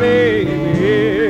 baby.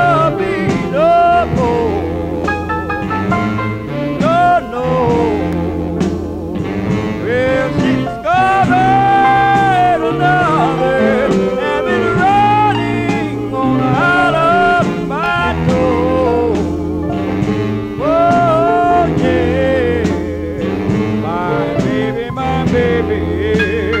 My